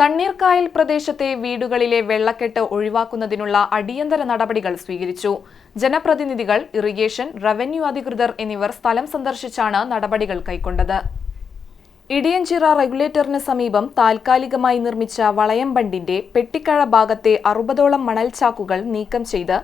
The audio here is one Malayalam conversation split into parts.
തണ്ണീർക്കായൽ പ്രദേശത്തെ വീടുകളിലെ വെള്ളക്കെട്ട് ഒഴിവാക്കുന്നതിനുള്ള അടിയന്തര നടപടികൾ സ്വീകരിച്ചു. ജനപ്രതിനിധികൾ ഇറിഗേഷൻ റവന്യൂ അധികൃതർ എന്നിവർ സ്ഥലം സന്ദർശിച്ചാണ് നടപടികൾ കൈക്കൊണ്ടത്. ഇടിയഞ്ചിറ റെഗുലേറ്ററിന് സമീപം താൽക്കാലികമായി നിർമ്മിച്ച വളയം ബണ്ടിന്റെ പെട്ടിക്കഴ ഭാഗത്തെ അറുപതോളം മണൽച്ചാക്കുകൾ നീക്കം ചെയ്ത്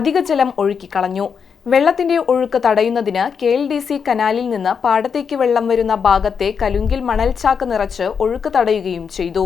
അധിക ജലം ഒഴുക്കിക്കളഞ്ഞു. വെള്ളത്തിന്റെ ഒഴുക്ക് തടയുന്നതിന് കെ എൽ ഡി സി കനാലിൽ നിന്ന് പാടത്തേക്ക് വെള്ളം വരുന്ന ഭാഗത്തെ കലുങ്കിൽ മണൽച്ചാക്ക് നിറച്ച് ഒഴുക്ക് തടയുകയും ചെയ്തു.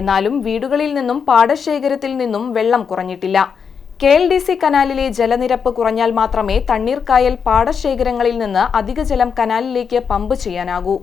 എന്നാലും വീടുകളിൽ നിന്നും പാടശേഖരത്തിൽ നിന്നും വെള്ളം കുറഞ്ഞിട്ടില്ല. കെ എൽ ഡി സി കനാലിലെ ജലനിരപ്പ് കുറഞ്ഞാൽ മാത്രമേ തണ്ണീർക്കായൽ പാടശേഖരങ്ങളിൽ നിന്ന് അധിക ജലം കനാലിലേക്ക് പമ്പ് ചെയ്യാനാകൂ.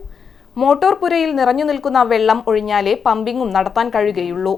മോട്ടോർ പുരയിൽ നിറഞ്ഞു നിൽക്കുന്ന വെള്ളം ഒഴിഞ്ഞാലേ പമ്പിങ്ങും നടത്താൻ കഴിയുകയുള്ളൂ.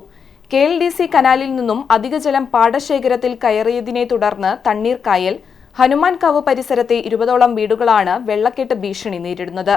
കെ എൽ ഡി സി കനാലിൽ നിന്നും അധിക ജലം പാടശേഖരത്തിൽ കയറിയതിനെ തുടർന്ന് തണ്ണീർക്കായൽ ഹനുമാൻ കാവ് പരിസരത്തെ ഇരുപതോളം വീടുകളാണ് വെള്ളക്കെട്ട് ഭീഷണി നേരിടുന്നത്.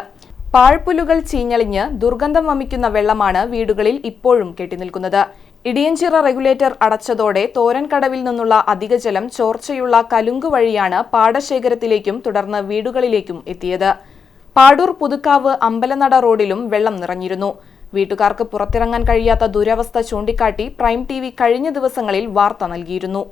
പാഴ്പുല്ലുകൾ ചീഞ്ഞളിഞ്ഞ് ദുർഗന്ധം വമിക്കുന്ന വെള്ളമാണ് വീടുകളിൽ ഇപ്പോഴും കെട്ടിനിൽക്കുന്നത്. ഇടിയഞ്ചിറ റെഗുലേറ്റർ അടച്ചതോടെ തോരൻകടവിൽ നിന്നുള്ള അധിക ജലം ചോർച്ചയുള്ള കലുങ്ക് വഴിയാണ് പാടശേഖരത്തിലേക്കും തുടർന്ന് വീടുകളിലേക്കും എത്തിയത്. പാടൂർ പുതുക്കാവ് അമ്പലനട റോഡിലും വെള്ളം നിറഞ്ഞിരുന്നു. വീട്ടുകാർക്ക് പുറത്തിറങ്ങാൻ കഴിയാത്ത ദുരവസ്ഥ ചൂണ്ടിക്കാട്ടി പ്രൈം ടി കഴിഞ്ഞ ദിവസങ്ങളിൽ വാർത്ത നൽകിയിരുന്നു.